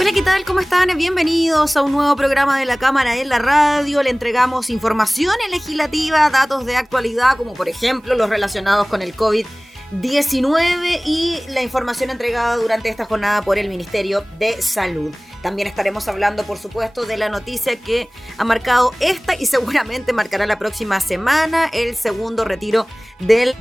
Hola, ¿qué tal? ¿Cómo están? Bienvenidos a un nuevo programa de la Cámara en la Radio. Le entregamos información legislativa, datos de actualidad, como por ejemplo los relacionados con el COVID-19 y la información entregada durante esta jornada por el Ministerio de Salud. También estaremos hablando, por supuesto, de la noticia que ha marcado esta y seguramente marcará la próxima semana el segundo retiro del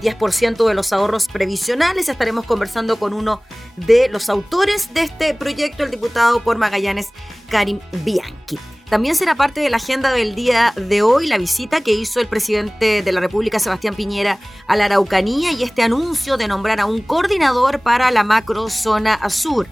10% de los ahorros previsionales. Estaremos conversando con uno de los autores de este proyecto, el diputado por Magallanes, Karim Bianchi. También será parte de la agenda del día de hoy la visita que hizo el presidente de la República, Sebastián Piñera, a la Araucanía y este anuncio de nombrar a un coordinador para la macrozona sur.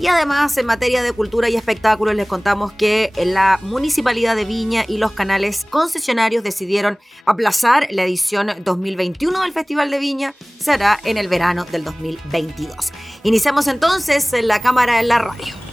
Y además, en materia de cultura y espectáculos, les contamos que la Municipalidad de Viña y los canales concesionarios decidieron aplazar la edición 2021 del Festival de Viña. Será en el verano del 2022. Iniciamos entonces la cámara en la radio.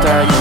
это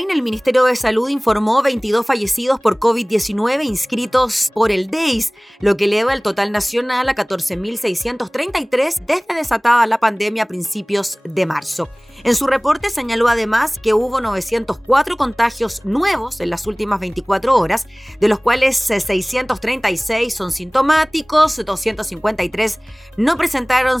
Ministerio de Salud informó 22 fallecidos por COVID-19 inscritos por el DEIS, lo que eleva el total nacional a 14.633 desde desatada la pandemia a principios de marzo. En su reporte señaló además que hubo 904 contagios nuevos en las últimas 24 horas, de los cuales 636 son sintomáticos, 253 no presentaron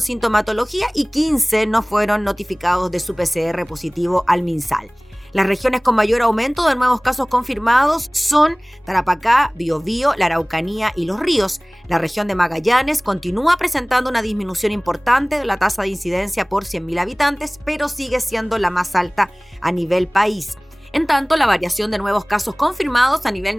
sintomatología y 15 no fueron notificados de su PCR positivo al MinSal. Las regiones con mayor aumento de nuevos casos confirmados son Tarapacá, Biobío, la Araucanía y Los Ríos. La región de Magallanes continúa presentando una disminución importante de la tasa de incidencia por 100.000 habitantes, pero sigue siendo la más alta a nivel país. En tanto, la variación de nuevos casos confirmados a nivel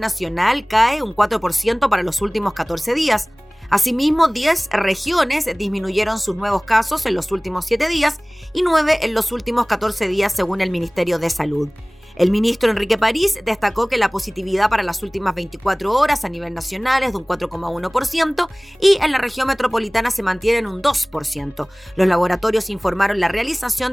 nacional cae un 4% para los últimos 14 días. Asimismo, 10 regiones disminuyeron sus nuevos casos en los últimos 7 días y 9 en los últimos 14 días según el Ministerio de Salud. El ministro Enrique París destacó que la positividad para las últimas 24 horas a nivel nacional es de un 4,1% y en la región metropolitana se mantiene en un 2%. Los laboratorios informaron la realización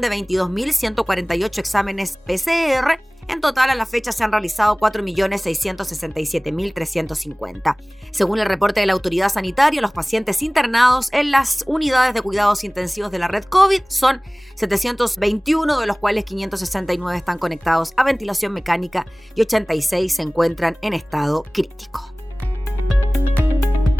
de 22.148 exámenes PCR en total, a la fecha se han realizado 4.667.350. Según el reporte de la autoridad sanitaria, los pacientes internados en las unidades de cuidados intensivos de la red COVID son 721, de los cuales 569 están conectados a ventilación mecánica y 86 se encuentran en estado crítico.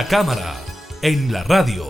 La cámara en la radio.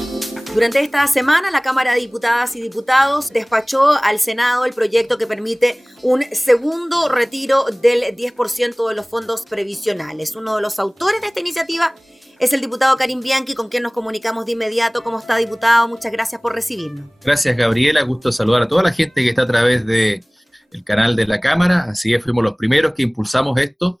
Durante esta semana, la Cámara de Diputadas y Diputados despachó al Senado el proyecto que permite un segundo retiro del 10% de los fondos previsionales. Uno de los autores de esta iniciativa es el diputado Karim Bianchi, con quien nos comunicamos de inmediato. ¿Cómo está, diputado? Muchas gracias por recibirnos. Gracias, Gabriela. Gusto saludar a toda la gente que está a través del el canal de la Cámara. Así es, fuimos los primeros que impulsamos esto.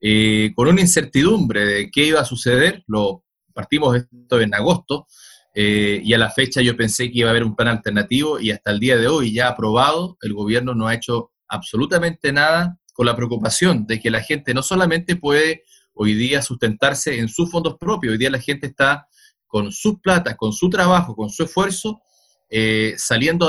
Eh, con una incertidumbre de qué iba a suceder, lo partimos esto en agosto, eh, y a la fecha yo pensé que iba a haber un plan alternativo y hasta el día de hoy ya aprobado, el gobierno no ha hecho absolutamente nada con la preocupación de que la gente no solamente puede hoy día sustentarse en sus fondos propios, hoy día la gente está con sus platas, con su trabajo, con su esfuerzo, eh, saliendo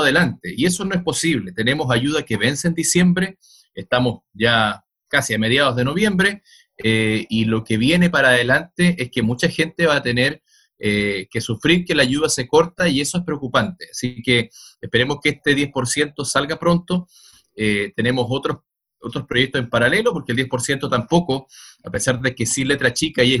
adelante. Y eso no es posible. Tenemos ayuda que vence en diciembre, estamos ya casi a mediados de noviembre, eh, y lo que viene para adelante es que mucha gente va a tener eh, que sufrir que la ayuda se corta y eso es preocupante. Así que esperemos que este 10% salga pronto. Eh, tenemos otros, otros proyectos en paralelo porque el 10% tampoco, a pesar de que sí letra chica y es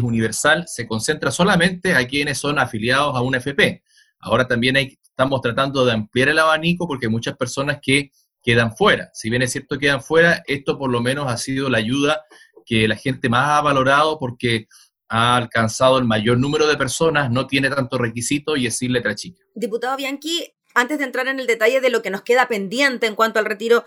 universal, se concentra solamente a quienes son afiliados a una FP. Ahora también hay, estamos tratando de ampliar el abanico porque hay muchas personas que quedan fuera. Si bien es cierto que quedan fuera, esto por lo menos ha sido la ayuda que la gente más ha valorado porque ha alcanzado el mayor número de personas, no tiene tanto requisito y es sin letra chica. Diputado Bianchi, antes de entrar en el detalle de lo que nos queda pendiente en cuanto al retiro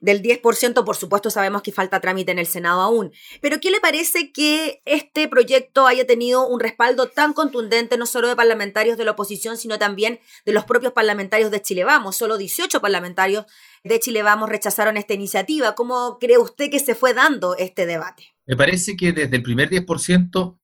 del 10%, por supuesto sabemos que falta trámite en el Senado aún, pero ¿qué le parece que este proyecto haya tenido un respaldo tan contundente no solo de parlamentarios de la oposición, sino también de los propios parlamentarios de Chile Vamos? Solo 18 parlamentarios de Chile Vamos rechazaron esta iniciativa. ¿Cómo cree usted que se fue dando este debate? Me parece que desde el primer 10%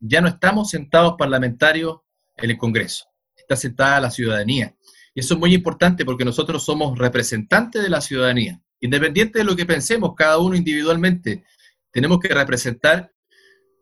ya no estamos sentados parlamentarios en el Congreso, está sentada la ciudadanía. Y eso es muy importante porque nosotros somos representantes de la ciudadanía. Independiente de lo que pensemos cada uno individualmente, tenemos que representar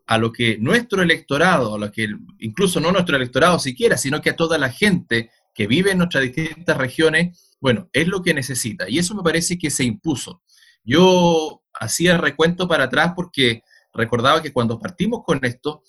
a lo que nuestro electorado, a lo que incluso no nuestro electorado siquiera, sino que a toda la gente que vive en nuestras distintas regiones, bueno, es lo que necesita. Y eso me parece que se impuso. Yo hacía recuento para atrás porque recordaba que cuando partimos con esto,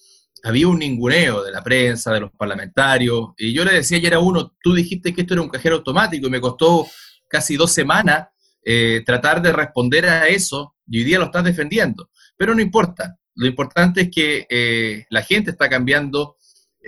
había un ninguneo de la prensa, de los parlamentarios, y yo le decía ayer a uno, tú dijiste que esto era un cajero automático y me costó casi dos semanas eh, tratar de responder a eso y hoy día lo estás defendiendo. Pero no importa, lo importante es que eh, la gente está cambiando,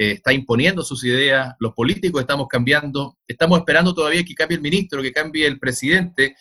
eh, está imponiendo sus ideas, los políticos estamos cambiando, estamos esperando todavía que cambie el ministro, que cambie el presidente,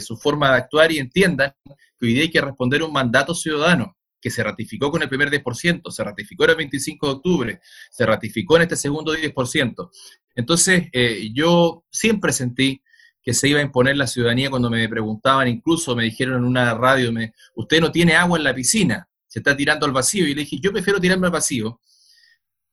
su forma de actuar y entiendan que hoy día hay que responder un mandato ciudadano que se ratificó con el primer 10%, se ratificó el 25 de octubre, se ratificó en este segundo 10%. Entonces, eh, yo siempre sentí que se iba a imponer la ciudadanía cuando me preguntaban, incluso me dijeron en una radio, me, usted no tiene agua en la piscina, se está tirando al vacío. Y le dije, yo prefiero tirarme al vacío,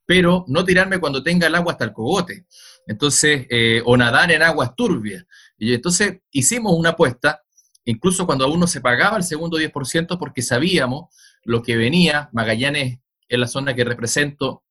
pero no tirarme cuando tenga el agua hasta el cogote. Entonces, eh, o nadar en aguas turbias. Y entonces hicimos una apuesta, incluso cuando aún no se pagaba el segundo 10%, porque sabíamos lo que venía, Magallanes es la zona que represento,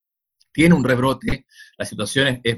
tiene un rebrote, la situación es,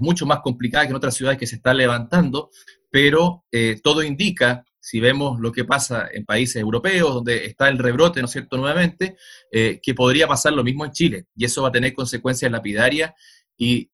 mucho más complicada que en otras ciudades que se están levantando, pero eh, todo indica, si vemos lo que pasa en países europeos, donde está el rebrote, ¿no es cierto?, nuevamente, eh, que podría pasar lo mismo en Chile, y eso va a tener consecuencias lapidarias, y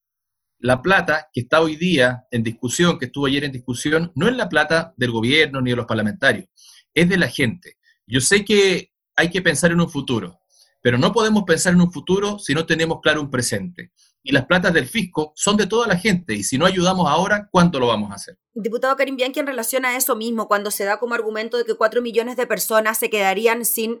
la plata que está hoy día en discusión, que estuvo ayer en discusión, no es la plata del gobierno ni de los parlamentarios, es de la gente. Yo sé que hay que pensar en un futuro, pero no podemos pensar en un futuro si no tenemos claro un presente. Y las platas del fisco son de toda la gente y si no ayudamos ahora, ¿cuánto lo vamos a hacer? Diputado Karim Bianchi, en relación a eso mismo, cuando se da como argumento de que cuatro millones de personas se quedarían sin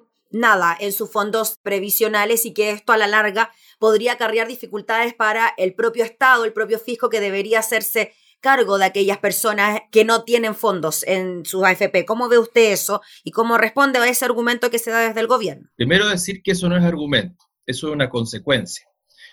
nada en sus fondos previsionales y que esto a la larga podría acarrear dificultades para el propio Estado, el propio fisco que debería hacerse cargo de aquellas personas que no tienen fondos en sus AFP. ¿Cómo ve usted eso y cómo responde a ese argumento que se da desde el gobierno? Primero decir que eso no es argumento, eso es una consecuencia.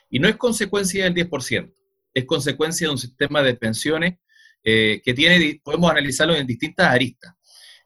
Y no es consecuencia del 10%, es consecuencia de un sistema de pensiones eh, que tiene, podemos analizarlo en distintas aristas.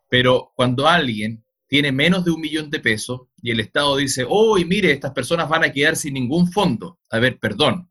Pero cuando alguien tiene menos de un millón de pesos y el Estado dice, oh, mire, estas personas van a quedar sin ningún fondo. A ver, perdón,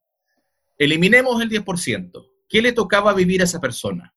eliminemos el 10%. ¿qué le tocaba vivir a esa persona?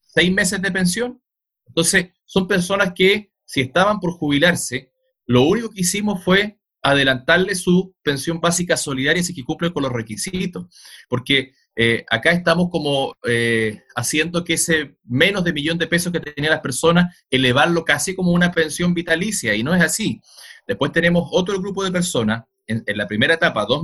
¿Seis meses de pensión? Entonces, son personas que, si estaban por jubilarse, lo único que hicimos fue adelantarle su pensión básica solidaria si cumple con los requisitos, porque eh, acá estamos como eh, haciendo que ese menos de millón de pesos que tenían las personas, elevarlo casi como una pensión vitalicia, y no es así. Después tenemos otro grupo de personas, en, la primera etapa dos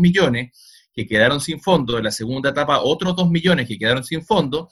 millones, que quedaron sin fondo, en la segunda etapa otros dos millones que quedaron sin fondo,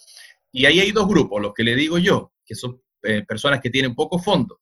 y ahí hay dos grupos, los que le digo yo, que son eh, personas que tienen poco fondo,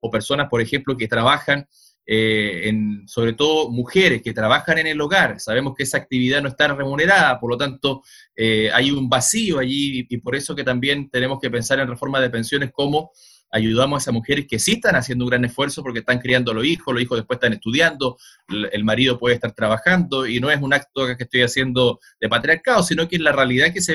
o personas, por ejemplo, que trabajan eh, en, sobre todo mujeres que trabajan en el hogar. Sabemos que esa actividad no está remunerada, por lo tanto eh, hay un vacío allí y por eso que también tenemos que pensar en reforma de pensiones como ayudamos a esas mujeres que sí están haciendo un gran esfuerzo porque están criando a los hijos, los hijos después están estudiando, el marido puede estar trabajando y no es un acto que estoy haciendo de patriarcado, sino que es la realidad que se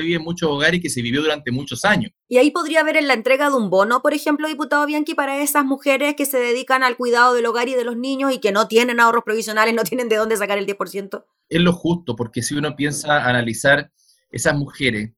vive en muchos hogares y que se vivió durante muchos años. Y ahí podría haber en la entrega de un bono, por ejemplo, diputado Bianchi, para esas mujeres que se dedican al cuidado del hogar y de los niños y que no tienen ahorros provisionales, no tienen de dónde sacar el 10%. Es lo justo, porque si uno piensa analizar esas mujeres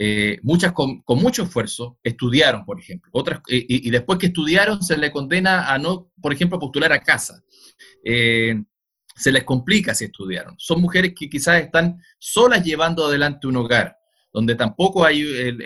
eh, muchas con, mucho esfuerzo estudiaron, por ejemplo, otras, y, después que estudiaron se les condena a no, por ejemplo, postular a casa. Eh, se les complica si estudiaron. Son mujeres que quizás están solas llevando adelante un hogar, donde tampoco hay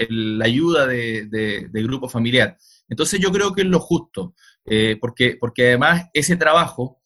la ayuda de, grupo familiar. Entonces yo creo que es lo justo, eh, porque, porque además ese trabajo,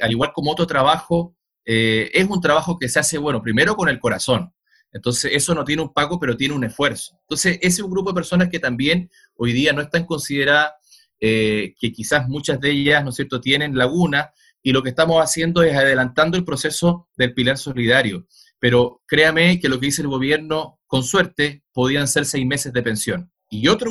al igual como otro trabajo, es un trabajo que se hace, bueno, primero con el corazón, entonces, eso no tiene un pago, pero tiene un esfuerzo. Entonces, ese es un grupo de personas que también hoy día no están consideradas, eh, que quizás muchas de ellas, ¿no es cierto?, tienen laguna, y lo que estamos haciendo es adelantando el proceso del pilar solidario. Pero créame que lo que dice el gobierno, con suerte, podían ser seis meses de pensión. Y otro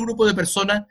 grupo de personas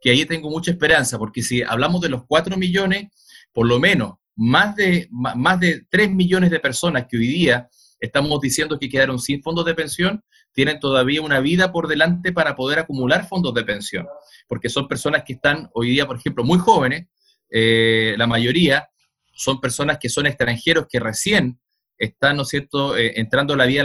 que ahí tengo mucha esperanza, porque si hablamos de los cuatro millones, por lo menos más de, más de 3 millones de personas que hoy día estamos diciendo que quedaron sin fondos de pensión, tienen todavía una vida por delante para poder acumular fondos de pensión, porque son personas que están hoy día, por ejemplo, muy jóvenes, eh, la mayoría son personas que son extranjeros que recién están, ¿no es cierto?, eh, entrando a la vida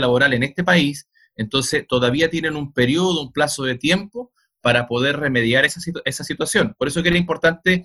laboral en este país, entonces todavía tienen un periodo, un plazo de tiempo para poder remediar esa, esa situación. Por eso que era importante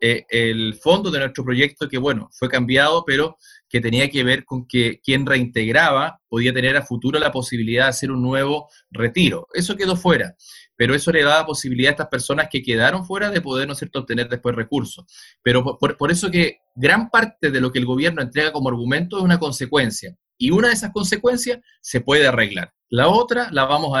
eh, el fondo de nuestro proyecto, que bueno, fue cambiado, pero que tenía que ver con que quien reintegraba podía tener a futuro la posibilidad de hacer un nuevo retiro. Eso quedó fuera, pero eso le daba posibilidad a estas personas que quedaron fuera de poder, ¿no obtener después recursos. Pero por, eso que gran parte de lo que el gobierno entrega como argumento es una consecuencia, y una de esas consecuencias se puede arreglar. La otra la vamos a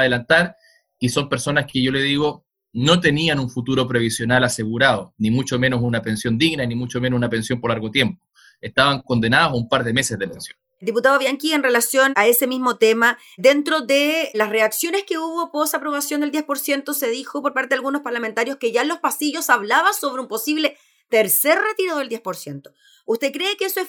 adelantar y son personas que yo le digo no tenían un futuro previsional asegurado, ni mucho menos una pensión digna, ni mucho menos una pensión por largo tiempo estaban condenados a un par de meses de pensión. Diputado Bianchi, en relación a ese mismo tema, dentro de las reacciones que hubo post aprobación del 10%, se dijo por parte de algunos parlamentarios que ya en los pasillos hablaba sobre un posible tercer retiro del 10%. ¿Usted cree que eso es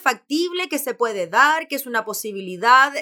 factible, que se puede dar, que es una posibilidad?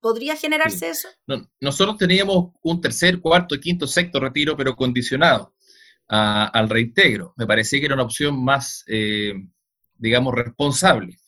¿Podría generarse eso? nosotros teníamos un tercer, cuarto, quinto, sexto retiro, pero condicionado al reintegro. Me parecía que era una opción más, eh, digamos, responsable.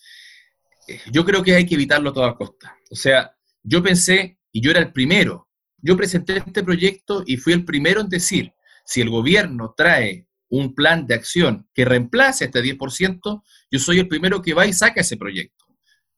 Eh, yo creo que hay que evitarlo a toda costa. O sea, yo pensé, y yo era el primero, yo presenté este proyecto y fui el primero en decir, si el gobierno trae un plan de acción que reemplace este 10%, yo soy el primero que va y saca ese proyecto,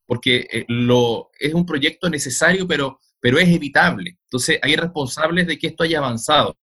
porque eh, lo, es un proyecto necesario, pero, pero es evitable. Entonces, hay responsables de que esto haya avanzado.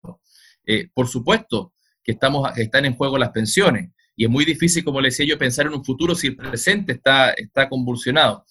Eh, por supuesto que estamos, están en juego las pensiones, y es muy difícil, como le decía yo, pensar en un futuro si el presente está, está convulsionado.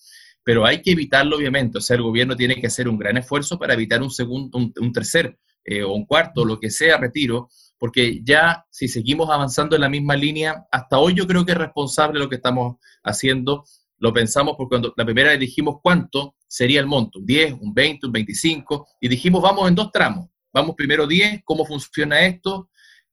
Pero hay que evitarlo, obviamente. O sea, el gobierno tiene que hacer un gran esfuerzo para evitar un segundo, un, tercer eh, o un cuarto, lo que sea, retiro, porque ya si seguimos avanzando en la misma línea, hasta hoy yo creo que es responsable lo que estamos haciendo. Lo pensamos porque cuando la primera vez dijimos cuánto sería el monto, un 10, un 20, un 25, y dijimos vamos en dos tramos. Vamos primero 10, cómo funciona esto,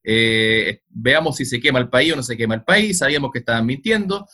eh, veamos si se quema el país o no se quema el país, sabíamos que estaban mintiendo,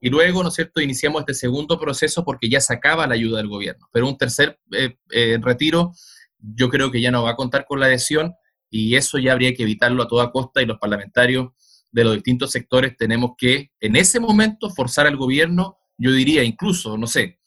y luego, ¿no es cierto?, iniciamos este segundo proceso porque ya sacaba la ayuda del gobierno. Pero un tercer eh, eh, retiro, yo creo que ya no va a contar con la adhesión y eso ya habría que evitarlo a toda costa y los parlamentarios de los distintos sectores tenemos que, en ese momento, forzar al gobierno, yo diría incluso, no sé,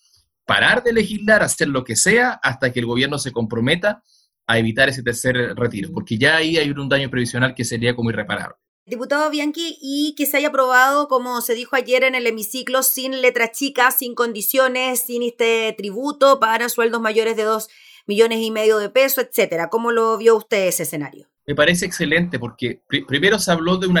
parar de legislar, hacer lo que sea hasta que el gobierno se comprometa a evitar ese tercer retiro, porque ya ahí hay un daño previsional que sería como irreparable. Diputado Bianchi, y que se haya aprobado, como se dijo ayer en el hemiciclo, sin letra chica, sin condiciones, sin este tributo para sueldos mayores de dos millones y medio de pesos, etcétera. ¿Cómo lo vio usted ese escenario? Me parece excelente porque primero se habló de una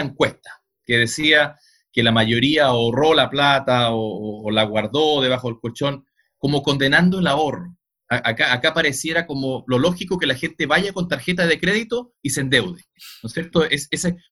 encuesta que decía que la mayoría ahorró la plata o, la guardó debajo del colchón, como condenando el ahorro. Acá, acá, pareciera como lo lógico que la gente vaya con tarjeta de crédito y se endeude, ¿no es cierto?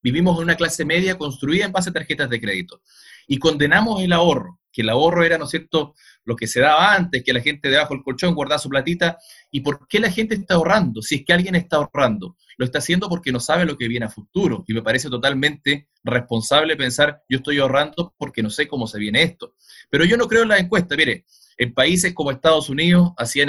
Vivimos en una clase media construida en base a tarjetas de crédito y condenamos el ahorro, que el ahorro era, ¿no es cierto?, lo que se daba antes, que la gente debajo del colchón guardaba su platita. ¿Y por qué la gente está ahorrando? Si es que alguien está ahorrando, lo está haciendo porque no sabe lo que viene a futuro. Y me parece totalmente responsable pensar, yo estoy ahorrando porque no sé cómo se viene esto. Pero yo no creo en la encuesta. Mire, en países como Estados Unidos hacían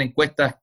encuestas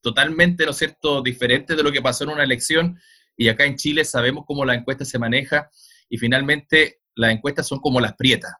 totalmente, ¿no es cierto?, diferentes de lo que pasó en una elección. Y acá en Chile sabemos cómo la encuesta se maneja. Y finalmente las encuestas son como las prietas.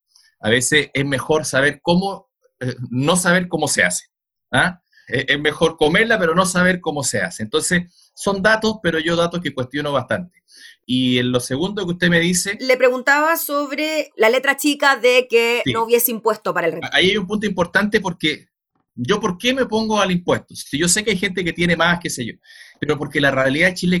A veces es mejor saber cómo, eh, no saber cómo se hace. ¿ah? Es mejor comerla, pero no saber cómo se hace. Entonces, son datos, pero yo datos que cuestiono bastante. Y en lo segundo que usted me dice... Le preguntaba sobre la letra chica de que no hubiese impuesto para el retiro. Ahí hay un punto importante porque yo, ¿por qué me pongo al impuesto? Si yo sé que hay gente que tiene más, qué sé yo, pero porque la realidad de Chile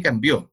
cambió.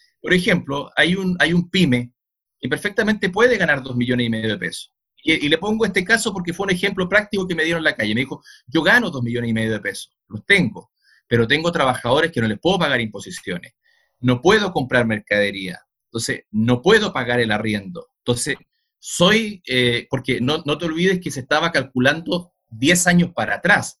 Por ejemplo, hay un, hay un pyme que perfectamente puede ganar dos millones y medio de pesos. Y, le pongo este caso porque fue un ejemplo práctico que me dieron en la calle. Me dijo, yo gano dos millones y medio de pesos, los tengo, pero tengo trabajadores que no les puedo pagar imposiciones. No puedo comprar mercadería. Entonces, no puedo pagar el arriendo. Entonces, soy, eh, porque no, no te olvides que se estaba calculando 10 años para atrás.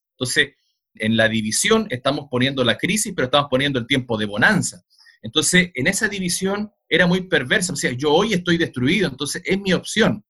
Entonces, en la división estamos poniendo la crisis, pero estamos poniendo el tiempo de bonanza. Entonces, en esa división era muy perversa. O sea, yo hoy estoy destruido, entonces es mi opción.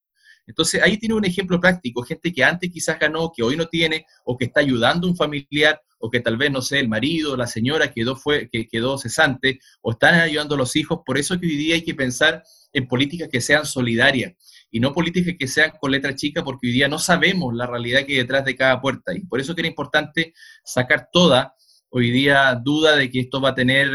Entonces, ahí tiene un ejemplo práctico, gente que antes quizás ganó, que hoy no tiene, o que está ayudando a un familiar, o que tal vez, no sé, el marido, la señora quedó, fue, que quedó cesante, o están ayudando a los hijos. Por eso que hoy día hay que pensar en políticas que sean solidarias y no políticas que sean con letra chica, porque hoy día no sabemos la realidad que hay detrás de cada puerta. Y por eso que era importante sacar toda, hoy día, duda de que esto va a tener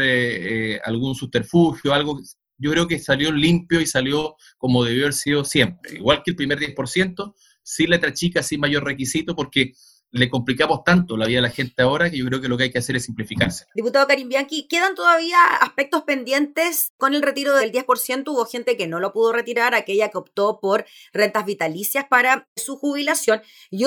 eh, eh, algún subterfugio, algo yo creo que salió limpio y salió como debió haber sido siempre. Igual que el primer 10%, sin letra chica, sin mayor requisito, porque le complicamos tanto la vida a la gente ahora que yo creo que lo que hay que hacer es simplificarse. Diputado Karim Bianchi, ¿quedan todavía aspectos pendientes con el retiro del 10%? Hubo gente que no lo pudo retirar, aquella que optó por rentas vitalicias para su jubilación. Y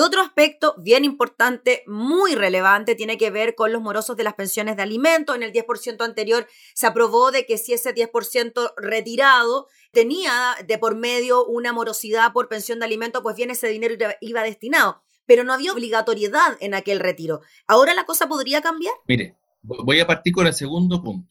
otro aspecto bien importante, muy relevante, tiene que ver con los morosos de las pensiones de alimentos. En el 10% anterior se aprobó de que si ese 10% retirado tenía de por medio una morosidad por pensión de alimentos, pues bien ese dinero iba destinado pero no había obligatoriedad en aquel retiro. ¿Ahora la cosa podría cambiar? Mire, voy a partir con el segundo punto.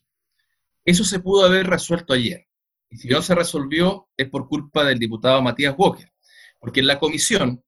Eso se pudo haber resuelto ayer. Y si no se resolvió es por culpa del diputado Matías Walker. Porque en la comisión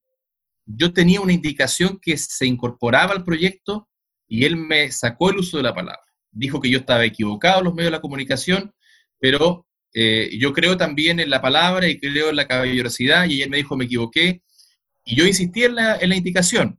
yo tenía una indicación que se incorporaba al proyecto y él me sacó el uso de la palabra. Dijo que yo estaba equivocado en los medios de la comunicación, pero eh, yo creo también en la palabra y creo en la caballerosidad y él me dijo me equivoqué y yo insistí en la, indicación,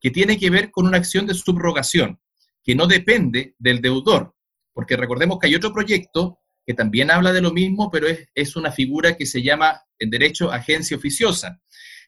que tiene que ver con una acción de subrogación, que no depende del deudor, porque recordemos que hay otro proyecto que también habla de lo mismo, pero es, una figura que se llama en derecho agencia oficiosa,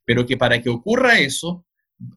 pero que para que ocurra eso,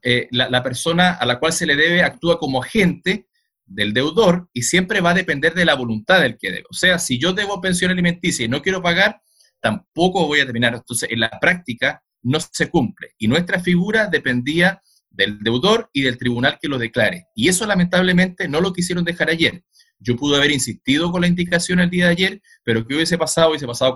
eh, la, la, persona a la cual se le debe actúa como agente del deudor y siempre va a depender de la voluntad del que debe. O sea, si yo debo pensión alimenticia y no quiero pagar, tampoco voy a terminar. Entonces, en la práctica, no se cumple. Y nuestra figura dependía del deudor y del tribunal que lo declare. Y eso lamentablemente no lo quisieron dejar ayer. Yo pude haber insistido con la indicación el día de ayer, pero que hubiese pasado, hubiese pasado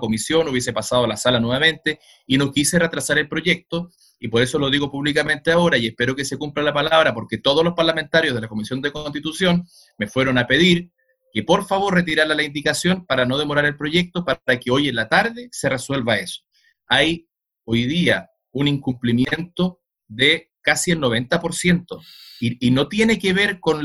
comisión, hubiese pasado a la sala nuevamente, y no quise retrasar el proyecto, y por eso lo digo públicamente ahora, y espero que se cumpla la palabra, porque todos los parlamentarios de la Comisión de Constitución me fueron a pedir que por favor retirara la indicación para no demorar el proyecto, para que hoy en la tarde se resuelva eso. Hay hoy día un incumplimiento de casi el 90%. Y, y no tiene que ver con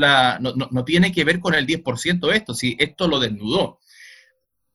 la, no, no, tiene que ver con el 10% esto, si esto lo desnudó.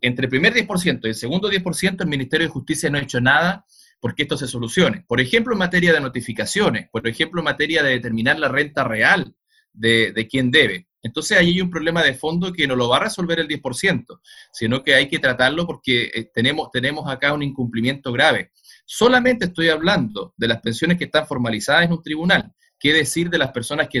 Entre el primer 10% y el segundo 10%, el Ministerio de Justicia no ha hecho nada porque esto se solucione. Por ejemplo, en materia de notificaciones, por ejemplo, en materia de determinar la renta real de, de quién debe. Entonces ahí hay un problema de fondo que no lo va a resolver el 10%, sino que hay que tratarlo porque eh, tenemos, tenemos acá un incumplimiento grave. Solamente estoy hablando de las pensiones que están formalizadas en un tribunal. ¿Qué decir de las personas que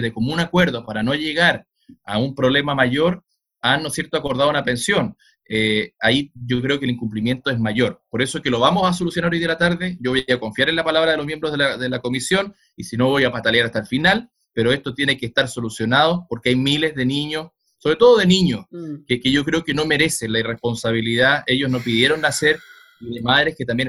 de común acuerdo para no llegar a un problema mayor han, ¿no es cierto?, acordado una pensión? Eh, ahí yo creo que el incumplimiento es mayor. Por eso es que lo vamos a solucionar hoy de la tarde. Yo voy a confiar en la palabra de los miembros de la, de la comisión y si no voy a patalear hasta el final pero esto tiene que estar solucionado porque hay miles de niños, sobre todo de niños, mm. que, yo creo que no merecen la irresponsabilidad, ellos no pidieron nacer, y de madres que también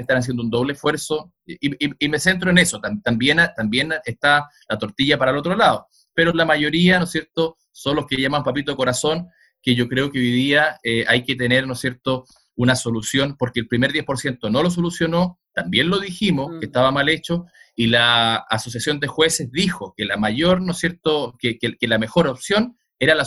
están haciendo un doble esfuerzo, y, me centro en eso, también, también está la tortilla para el otro lado, pero la mayoría, ¿no es cierto?, son los que llaman papito corazón, que yo creo que hoy día eh, hay que tener, ¿no es cierto?, una solución, porque el primer 10% no lo solucionó, también lo dijimos, que estaba mal hecho, y la Asociación de Jueces dijo que la mayor, ¿no es cierto?, que, la mejor opción era la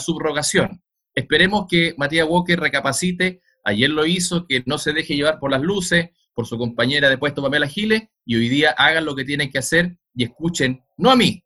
subrogación. Esperemos que Matías Walker recapacite, ayer lo hizo, que no se deje llevar por las luces, por su compañera de puesto Pamela Giles, y hoy día hagan lo que tienen que hacer y escuchen, no a mí,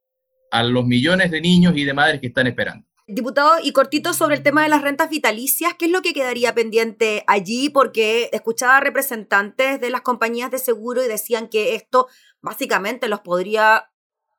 a los millones de niños y de madres que están esperando. Diputado, y cortito sobre el tema de las rentas vitalicias, ¿qué es lo que quedaría pendiente allí? Porque escuchaba representantes de las compañías de seguro y decían que esto básicamente los podría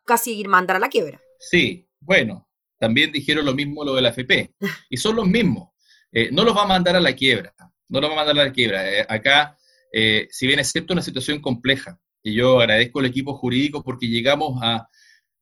casi ir mandar a la quiebra. Sí, bueno, también dijeron lo mismo lo de la FP, y son los mismos. Eh, no los va a mandar a la quiebra, no los va a mandar a la quiebra. Eh, acá, eh, si bien es cierto, una situación compleja, y yo agradezco al equipo jurídico porque llegamos a,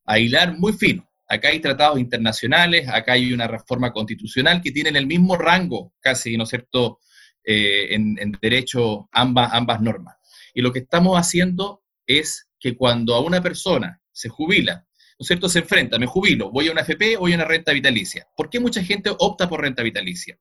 a hilar muy fino Acá hay tratados internacionales, acá hay una reforma constitucional que tienen el mismo rango, casi, ¿no es cierto?, en, derecho ambas normas. Y lo que estamos haciendo es que cuando a una persona se jubila, ¿no es cierto?, se enfrenta, me jubilo, voy a una FP, voy a una renta vitalicia. ¿Por qué mucha gente opta por renta vitalicia?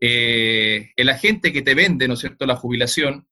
Eh, el agente que te vende, ¿no es cierto?, la jubilación,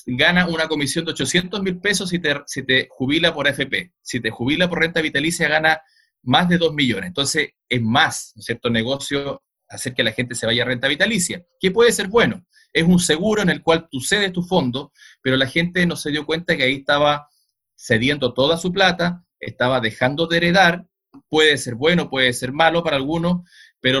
gana una comisión de 800 mil pesos si te, si te jubila por FP. Si te jubila por renta vitalicia, gana más de 2 millones. Entonces, es más, ¿no es cierto?, negocio hacer que la gente se vaya a renta vitalicia, que puede ser bueno. Es un seguro en el cual tú cedes tu fondo, pero la gente no se dio cuenta que ahí estaba cediendo toda su plata, estaba dejando de heredar, puede ser bueno, puede ser malo para algunos, pero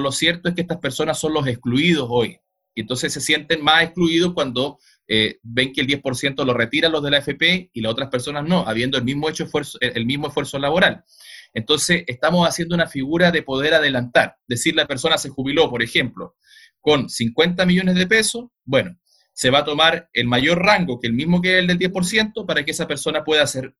lo cierto es que estas personas son los excluidos hoy. Y entonces se sienten más excluidos cuando eh, ven que el 10% lo retiran los de la FP y las otras personas no, habiendo el mismo, hecho esfuerzo, el mismo esfuerzo laboral. Entonces, estamos haciendo una figura de poder adelantar. Decir, la persona se jubiló, por ejemplo, con 50 millones de pesos, bueno, se va a tomar el mayor rango que el mismo que el del 10% para que esa persona pueda hacer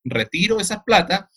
retiro de esas plata,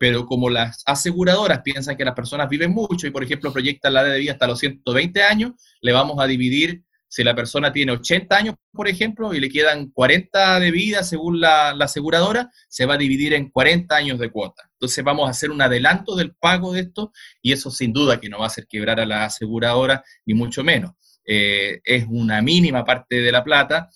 pero como las aseguradoras piensan que las personas viven mucho y, por ejemplo, proyectan la de vida hasta los 120 años, le vamos a dividir si la persona tiene 80 años, por ejemplo, y le quedan 40 de vida según la, aseguradora, se va a dividir en 40 años de cuota. Entonces vamos a hacer un adelanto del pago de esto y eso sin duda que no va a hacer quebrar a la aseguradora, ni mucho menos. Eh, es una mínima parte de la plata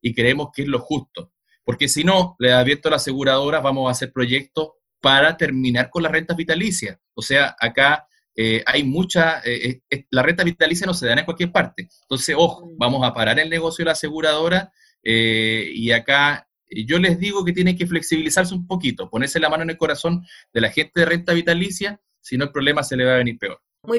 y creemos que es lo justo. Porque si no, le abierto a la aseguradora, vamos a hacer proyectos para terminar con las rentas vitalicias. O sea, acá eh, hay mucha, eh, eh, la renta vitalicia no se da en cualquier parte. Entonces, ojo, mm. vamos a parar el negocio de la aseguradora y acá yo les digo que tienen que flexibilizarse un poquito, ponerse la mano en el corazón de la gente de renta vitalicia, si no el problema se le va a venir peor. Muy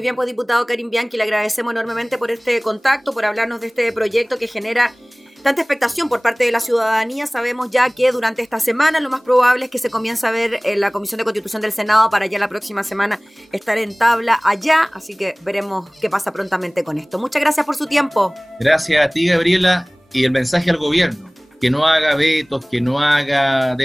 bien, pues diputado Karim Bianchi, le agradecemos enormemente por este contacto, por hablarnos de este proyecto que genera tanta expectación por parte de la ciudadanía. Sabemos ya que durante esta semana lo más probable es que se comience a ver en la Comisión de Constitución del Senado para ya la próxima semana estar en tabla allá. Así que veremos qué pasa prontamente con esto. Muchas gracias por su tiempo. Gracias a ti, Gabriela, y el mensaje al gobierno. Que no haga vetos, que no haga de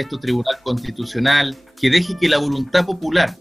esto tribunal constitucional, que deje que la voluntad popular,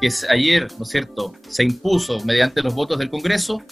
que ayer, ¿no es cierto?, se impuso mediante los votos del Congreso,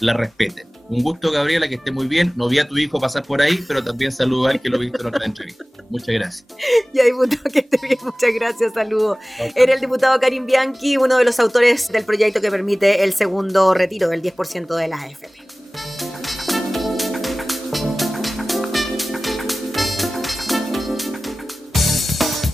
la respeten. Un gusto, Gabriela, que esté muy bien. No vi a tu hijo pasar por ahí, pero también saludo a él que lo he visto en otra entrevista. Muchas gracias. Ya, diputado, que esté bien. Muchas gracias. Saludo. Era el diputado Karim Bianchi, uno de los autores del proyecto que permite el segundo retiro del 10% de la AFP.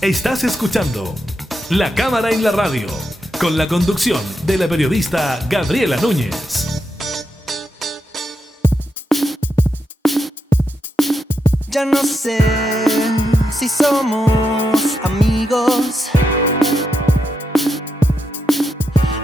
Estás escuchando La Cámara en la Radio, con la conducción de la periodista Gabriela Núñez. Ya no sé si somos amigos.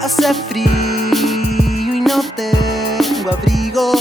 Hace frío no tengo abrigo.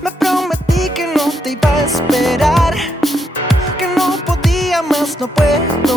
Me prometí que no te iba a esperar, que no podía más, no puedo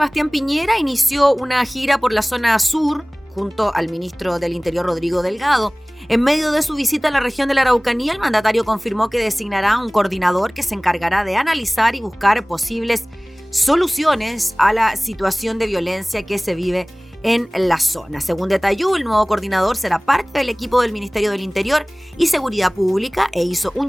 Sebastián Piñera inició una gira por la zona sur junto al ministro del Interior Rodrigo Delgado. En medio de su visita a la región de la Araucanía, el mandatario confirmó que designará un coordinador que se encargará de analizar y buscar posibles soluciones a la situación de violencia que se vive en la zona. Según detalló, el nuevo coordinador será parte del equipo del Ministerio del Interior y Seguridad Pública e hizo un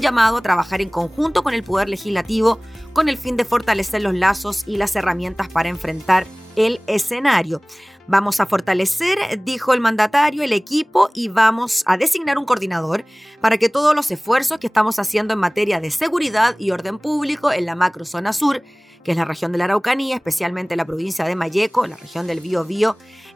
llamado a trabajar en conjunto con el Poder Legislativo con el fin de fortalecer los lazos y las herramientas para enfrentar el escenario. Vamos a fortalecer, dijo el mandatario, el equipo y vamos a designar un coordinador para que todos los esfuerzos que estamos haciendo en materia de seguridad y orden público en la macrozona sur que es la región de la Araucanía, especialmente la provincia de Mayeco, la región del Biobío,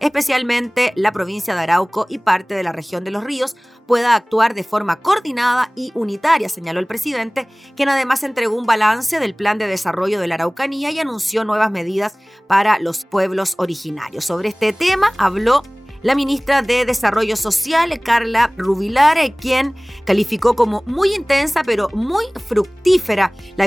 especialmente la provincia de Arauco y parte de la región de los ríos, pueda actuar de forma coordinada y unitaria, señaló el presidente, quien además entregó un balance del plan de desarrollo de la Araucanía y anunció nuevas medidas para los pueblos originarios. Sobre este tema habló la ministra de Desarrollo Social, Carla Rubilar, quien calificó como muy intensa pero muy fructífera la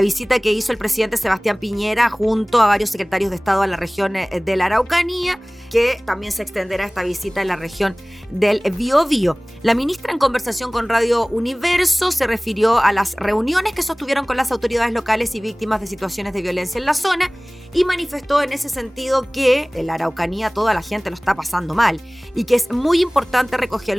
visita que hizo el presidente Sebastián Piñera junto a varios secretarios de Estado a la región de la Araucanía, que también se extenderá esta visita en la región del Biobío. La ministra en conversación con Radio Universo se refirió a las reuniones que sostuvieron con las autoridades locales y víctimas de situaciones de violencia en la zona y manifestó en ese sentido que en la Araucanía toda la gente lo está pasando mal y que es muy importante recoger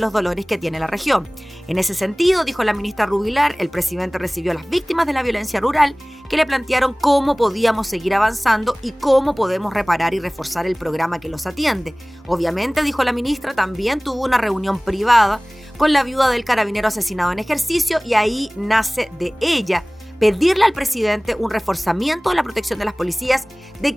los dolores que tiene la región. En ese sentido, dijo la ministra Rubilar, el presidente recibió a las víctimas de la violencia rural que le plantearon cómo podíamos seguir avanzando y cómo podemos reparar y reforzar el programa que los atiende. Obviamente, dijo la ministra, también tuvo una reunión privada con la viuda del carabinero asesinado en ejercicio y ahí nace de ella pedirle al presidente un reforzamiento de la protección de las policías de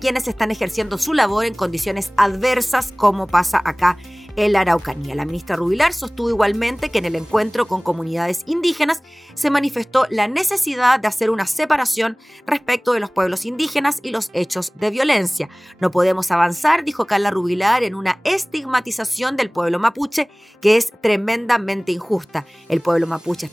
quienes están ejerciendo su labor en condiciones adversas como pasa acá en la Araucanía. La ministra Rubilar sostuvo igualmente que en el encuentro con comunidades indígenas se manifestó la necesidad de hacer una separación respecto de los pueblos indígenas y los hechos de violencia. No podemos avanzar, dijo Carla Rubilar, en una estigmatización del pueblo mapuche que es tremendamente injusta. El pueblo mapuche es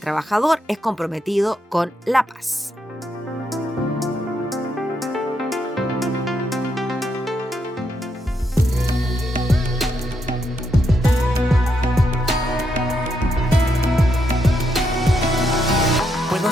trabajador, es comprometido con la paz.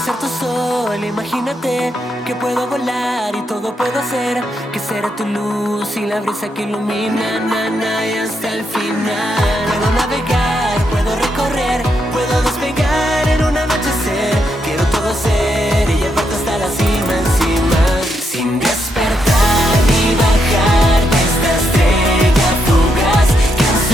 Ser tu sol, imagínate que puedo volar y todo puedo hacer. Que será tu luz y la brisa que ilumina, na, y hasta el final. Puedo navegar,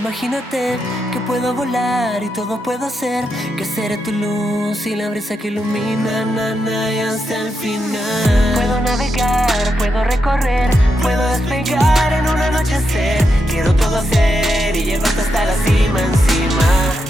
imagínate que puedo volar y todo puedo hacer que seré tu luz y la brisa que ilumina na, y hasta el final. Puedo navegar puedo recorrer puedo despegar en un anochecer. Quiero todo hacer y llevarte hasta la cima encima.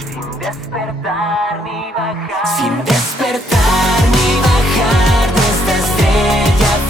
Sin despertar ni bajar. Sin despertar ni bajar de esta estrella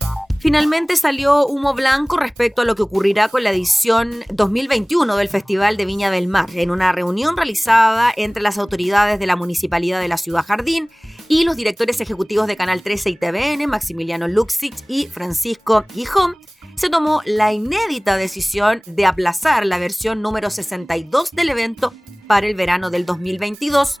Finalmente salió humo blanco respecto a lo que ocurrirá con la edición 2021 del Festival de Viña del Mar, en una reunión realizada entre las autoridades de la Municipalidad de la Ciudad Jardín y los directores ejecutivos de Canal 13 y TVN, Maximiliano Luxich y Francisco Gijón, se tomó la inédita decisión de aplazar la versión número 62 del evento para el verano del 2022.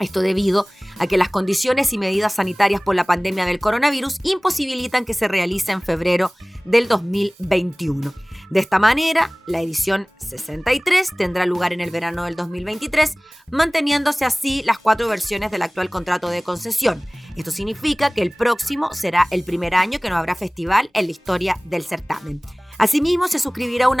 Esto debido a que las condiciones y medidas sanitarias por la pandemia del coronavirus imposibilitan que se realice en febrero del 2021. De esta manera, la edición 63 tendrá lugar en el verano del 2023, manteniéndose así las cuatro versiones del actual contrato de concesión. Esto significa que el próximo será el primer año que no habrá festival en la historia del certamen. Asimismo, se suscribirá un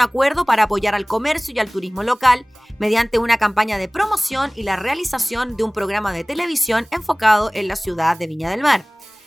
acuerdo para apoyar al comercio y al turismo local mediante una campaña de promoción y la realización de un programa de televisión enfocado en la ciudad de Viña del Mar.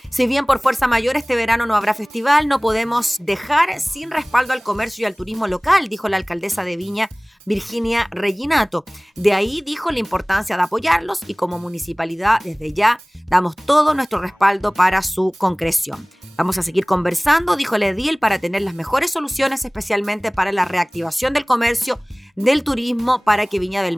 Si bien por fuerza mayor este verano no habrá festival, no podemos dejar sin respaldo al comercio y al turismo local, dijo la alcaldesa de Viña, Virginia Reginato. De ahí dijo la importancia de apoyarlos y como municipalidad desde ya damos todo nuestro respaldo para su concreción. Vamos a seguir conversando, dijo el edil, para tener las mejores soluciones, especialmente para la reactivación del comercio, del turismo, para que Viña del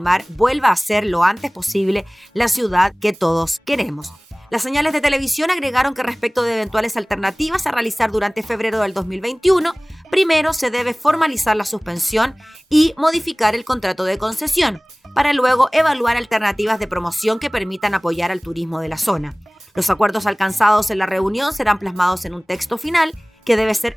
Mar vuelva a ser lo antes posible la ciudad que todos queremos. Las señales de televisión agregaron que respecto de eventuales alternativas a realizar durante febrero del 2021, primero se debe formalizar la suspensión y modificar el contrato de concesión, para luego evaluar alternativas de promoción que permitan apoyar al turismo de la zona. Los acuerdos alcanzados en la reunión serán plasmados en un texto final que debe ser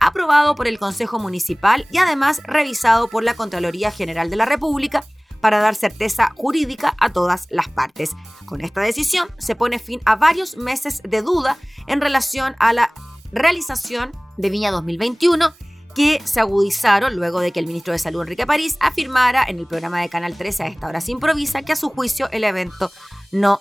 aprobado por el Consejo Municipal y además revisado por la Contraloría General de la República para dar certeza jurídica a todas las partes. Con esta decisión se pone fin a varios meses de duda en relación a la realización de Viña 2021 que se agudizaron luego de que el ministro de Salud Enrique París afirmara en el programa de Canal 13 a esta hora se improvisa que a su juicio el evento no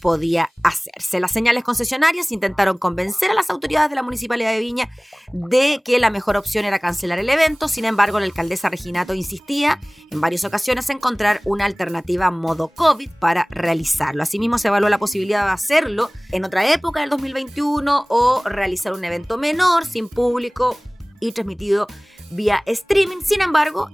podía hacerse. Las señales concesionarias intentaron convencer a las autoridades de la Municipalidad de Viña de que la mejor opción era cancelar el evento, sin embargo la alcaldesa Reginato insistía en varias ocasiones en encontrar una alternativa modo COVID para realizarlo. Asimismo se evaluó la posibilidad de hacerlo en otra época del 2021 o realizar un evento menor, sin público y transmitido vía streaming. Sin embargo,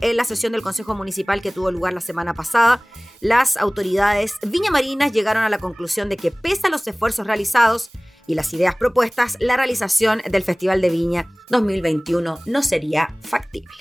en la sesión del Consejo Municipal que tuvo lugar la semana pasada, las autoridades viñamarinas llegaron a la conclusión de que pese a los esfuerzos realizados y las ideas propuestas, la realización del Festival de Viña 2021 no sería factible.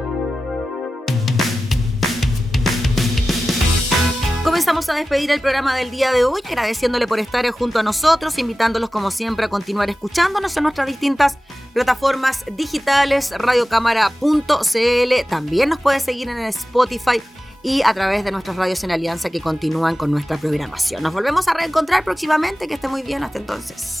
El programa del día de hoy, agradeciéndole por estar junto a nosotros, invitándolos como siempre a continuar escuchándonos en nuestras distintas plataformas digitales, radiocámara.cl. También nos puede seguir en Spotify y a través de nuestras radios en alianza que continúan con nuestra programación. Nos volvemos a reencontrar próximamente, que esté muy bien, hasta entonces.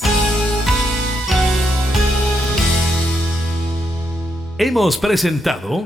Hemos presentado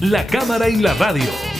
La Cámara y la Radio.